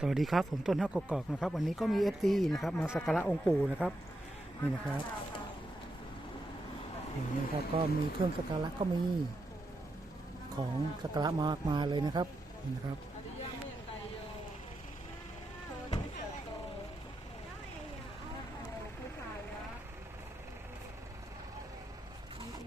สวัสดีครับ ผมต้นห้ากกอกนะครับ วันนี้ก็มีเอฟซีนะครับ มาสักการะองค์ปู่นะครับ นี่นะครับนี่นะครับก็มีเครื่องสักการะก็มีของสักการะมากมายเลยนะครับนี่นะครับ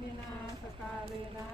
มีนาสกาเลนะ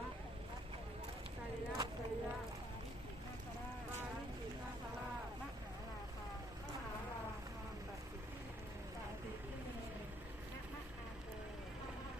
ไกยะไกยะปาลิจินาคราชมหาลาภามหาลาภามบัตติบัตติที่เมนะมะอาโก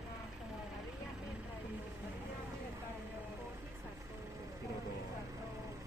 นาโกอริยะเมตไตรโยอริยะเมตไตรโยโพธิสัตว์โตโพธิสัตว์โต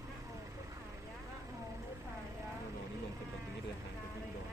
นะโมพุทธายะนะโมพุทธายะ โลนิมนต์คนปฏิเดินทางไปที่อุดร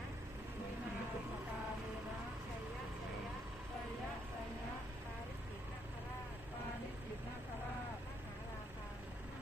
ในที่นิคม สกาเลนะไกยะไกยะไกยะไกยะปาลิจินาคราชปาลิจินาคราชมหาลาภา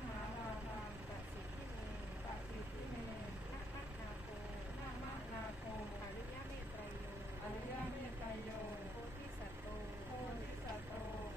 มหาลาภามบัตติที่เมบัตติที่เมนะมะนาโกนะมะนาโกอริยะเมตไตรโยอริยะเมตไตรโยโพธิสัตว์โตโพธิสัตว์โต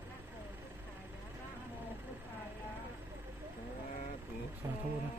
นะโมพุทธายะนะโมพุทธายะ สา ธุนะ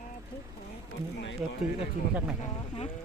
เอฟซีเอฟซีมาจากไหน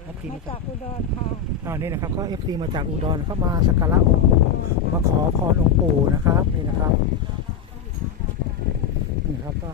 เอฟซีมามาจาจากกอุดรค่ะอ่านี่นะครับ ก็เอฟซีมาจากอุดรเข้ามาสักการะองค์มาขอพรองค์ปู่นะครับนี่นะครับนี่ครับก็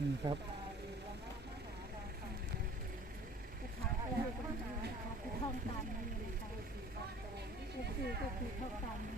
นี่ครับ ท่องตามนี้นะคะเอฟซีก็คือท่องตามนี้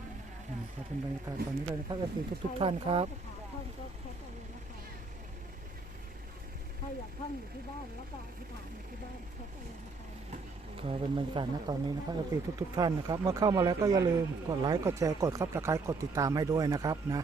อืมขอบคุณบรรยากาศตอนนี้เลยนะครับเอฟซีทุกทุกๆท่านครับ ท่องก็ครบเอาเลยนะคะถ้า อยากท่องอยู่ที่บ้านแล้วก็อธิษฐานอยู่ที่บ้านครบเอาเลยนะคะก็เป็นบรรยากาศณตอนนี้นะครับสีทุกทุกๆท่านนะครับ เมื่อเข้ามาแล้วก็อย่าลืมกดไลค์กดแชร์กดซับสไครต์กดติดตามให้ด้วยนะครับนะ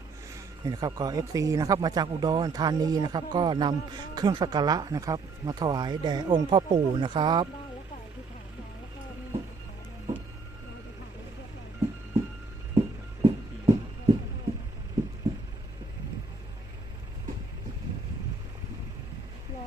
นี่นะครับก็เอฟซีนะครับมาจากอุดรธานีนะครับ ก็นำเครื่องสักการะนะครับ มาถวายแด่องค์พ่อปู่นะครับ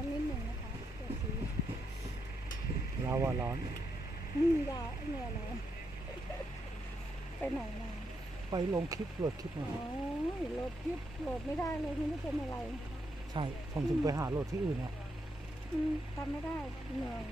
อนนิดหนึ่งนะคะเอฟซีเราว่าร้อน อืมยาเหนื่อยแล้วไปไหนมาไปลงคลิปโหลดคลิปมาอ๋อโหลดคลิปโหลดไม่ได้เลยไม่รู้เป็นอะไร ใช่ ผมถึงไปหาโหลดที่อื่นนะอืมทำไม่ได้เหนื่อย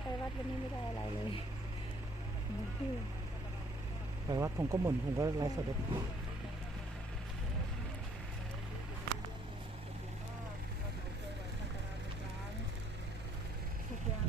ไปวัดวันนี้ไม่ได้อะไรเลยอืมแต่ว่าผมก็หมุนผมก็ไลฟ์สดได้ ทุกอย่าง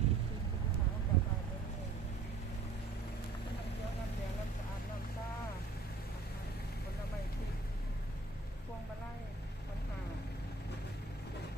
พวงมาลัยปัญหา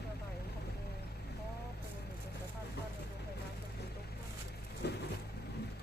เจ้าใบของปูพ่อปูนี่เป็นประธานท่านในโรงพยาบาลตะปูทุกท่าน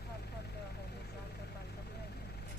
ท่านท่านเดียวให้มีการกำลังกำลัง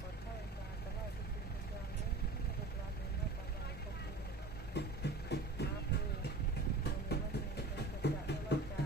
ปลอดภัยการจะได้ทุกสิ่งทุกอย่างนี้ลูกหลานในหน้าป่าไม้ของปูอาปูอันนี้มันมีเป็นสัจจะและวาจา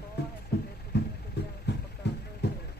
ขอให้สำเร็จทุกสิ่งทุกอย่างประการด้วยเถิด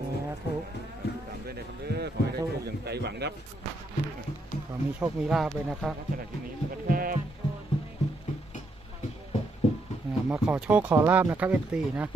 สาธุ ตามด้วยนะครับเด้อขอให้ได้โชคอย่างใจ หวังครับขอมีโชคมีลาภเลยนะครับขณะที่นี้สวัสดีครับอ่ามาขอโชคขอลาบนะครับเอฟซีนะ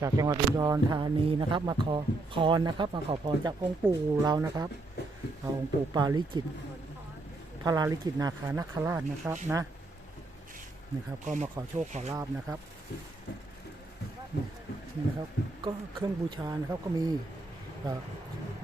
จากจังหวัดอุดรธานีนะครับ มาขอพรนะครับ มาขอพรจากองค์ปู่เรานะครับเอาองค์ปู่ปาลิจิตพระลาลิจิตนาคานาคราชนะครับนะนะครับ ก็มาขอโชคขอลาบนะครับนี่นี่นะครับ ก็เครื่องบูชานะครับก็มี เอ่อ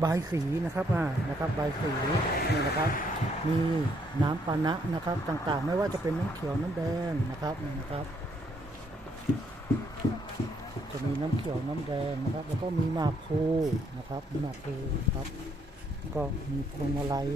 บายสีนะครับอ่านะครับบายสีนี่นะครับ มีน้ำปานะนะครับ ต่างๆ ไม่ว่าจะเป็นน้ำเขียวน้ำแดงนะครับนี่นะครับ จะมีน้ำเขียวน้ำแดงนะครับ แล้วก็มีหมากพลูนะครับมีหมากพลูครับ ก็มีพวงมาลัย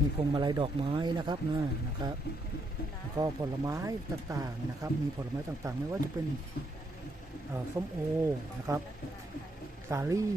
มีพวงมาลัยดอกไม้นะครับนะนะครับแล้วก็ผลไม้ต่างๆนะครับ มีผลไม้ต่างๆ ไม่ว่าจะเป็นส้มโอนะครับ สาลี่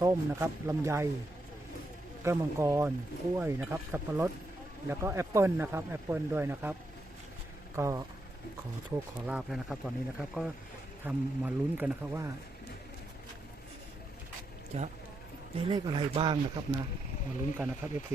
ส้มนะครับลำไยก้วมังกรกล้วยนะครับสับปะรดแล้วก็แอปเปิลนะครับแอปเปิลด้วยนะครับ ก็ขอโชคขอลาบแล้วนะครับ ตอนนี้นะครับก็ทำมาลุ้นกันนะครับว่า จะได้เลขอะไรบ้างนะครับนะ มาลุ้นกันนะครับ FC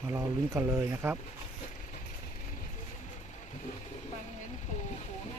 มารอลุ้นกันเลยนะครับฟันเห็นปูปูให้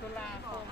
ตุลาคม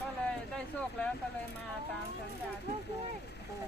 ก็เลยได้โชคแล้วก็เลยมาตามสัญญาที่ปู่ปู่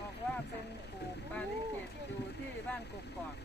บอกว่าเป็นปู่ปาริจิตอยู่ที่บ้านกกอก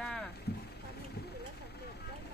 จ้า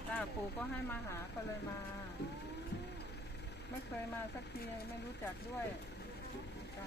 จ้าปู่ก็ให้มาหาก็เลยมา ไม่เคยมาสักทีไม่รู้จักด้วยจ้า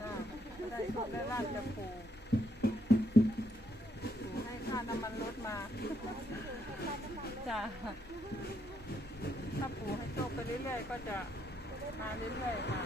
จ้าได้โชคได้ลาบจากปู่ มันรถมาจ้าถ้าปู่ให้โชคไปเรื่อยๆ ก็จะมาเรื่อยๆค่ะ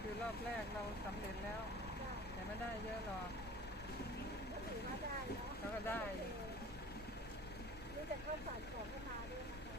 คือรอบแรกเราสำเร็จแล้ว แต่ไม่ได้เยอะหรอกแล้วก็ได้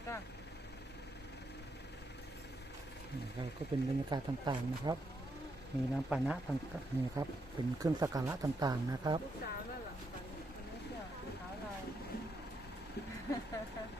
จ้านี่ครับก็เป็นบรรยากาศต่างๆนะครับ มีน้ำปานะต่างๆนี่ครับ เป็นเครื่องสักการะต่างๆนะครับลูกสาวนั่นแหละฝันคนนี้เชื่อขาวลาย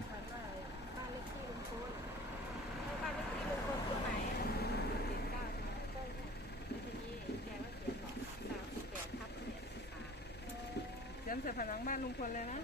ฝันว่าบ้านเลขที่ลุงพลบ้านเลขที่ลุงพลตัวไหนเจ็ดเก้าใช่ไหมแล้วทีนี้แกว่าเขียนบอกสามสิบแปดทับเจ็ดค่ะเขียนใส่ผนังบ้านลุงพลเลยนะ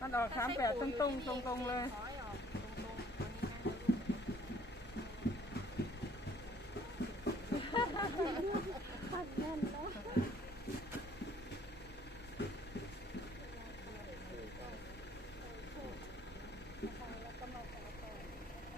มันออกสามแปดตรงตรงตรงตรงๆเลย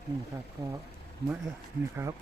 นี่ครับก็เมื่อนี่ครับ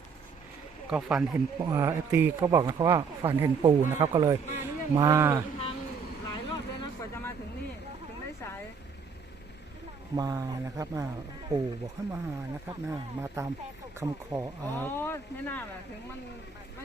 ก็ฝันเห็นเอฟตีก็บอกนะครับว่าฝันเห็นปู่นะครับก็เลยมาทางหลายรอบเลยนะกว่าจะมาถึงนี่ถึงได้สายมานะครับอ่าปู่บอกให้มาหานะครับนะมาตามคำขอโอ้อ่าไม่น่าล่ะถึงมันไม่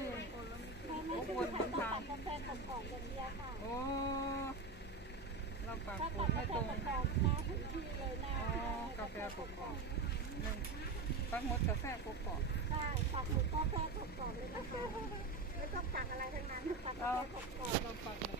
โอ้วนบนทางโอ้เราปากปูไม่ตรงอ๋อกาแฟกกอกึงปักหมดกาแฟกกอกใช่ปักมดก็แค่กรอบๆเลยนะคะไม่ต้องตักอะไรทั้งนั้นปักเราแค่กรอบเราปักหมด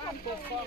บ้านกกอก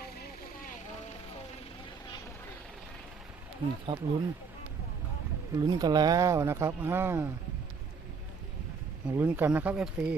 นี่ครับลุ้น ลุ้นกันแล้วนะครับอ่าลุ้นกันนะครับเอฟซี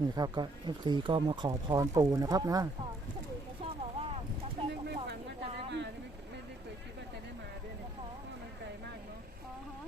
นี่ครับก็เอฟซีก็มาขอพรปูนะครับนะ ๆคนอื่นจะชอบบอกว่ากาแฟ ไม่ กร ไม่ อบ ฝันว่าจะได้มาไม่ไม่ได้เคยคิดว่าจะได้มาด้วยเนี่ยเพราะว่ามันไกลมากเนาะ ๆอ๋อฮะ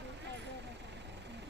ดีใจด้วยนะคะ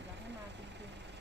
อยากให้มาจริงๆ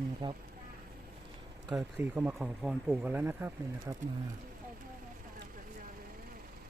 นี่ครับก็เอฟซีก็มาขอพรปู่กันแล้วนะครับนี่นะครับมาเลย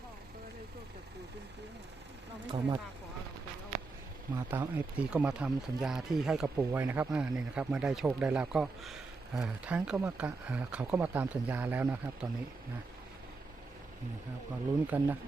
พ่อก็ได้โชคจามามาตามาตามเอฟซีก็มาทำสัญญาที่ให้กับปู่ไว้นะครับอ่านี่นะครับมาได้โชคได้ลาบก็อท่านก็มากะอ่าเขาก็มาตามสัญญาแล้วนะครับ ตอนนี้นะนี่นะครับก็ลุ้นกันนะ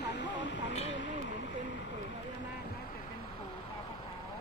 ฝันคนฝันไม่ไม่เหมือนเป็นปู่พญานาคนะแต่เป็นปู่ตาขาว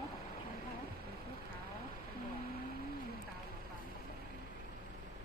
นะคะเป็นผู้ขาวเป็นหนวดเป็นตาหนาฝัน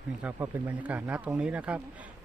นี่ครับก็เป็นบรรยากาศนะตรงนี้นะครับ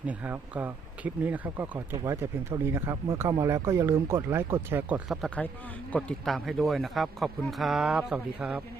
นี่ครับก็คลิปนี้นะครับก็ขอจบไว้แต่เพียงเท่านี้นะครับ เมื่อเข้ามาแล้วก็อย่าลืมกดไลค์กดแชร์กดซับสไครต์กดติดตามให้ด้วยนะครับ ขอบคุณครับ สวัสดีครับ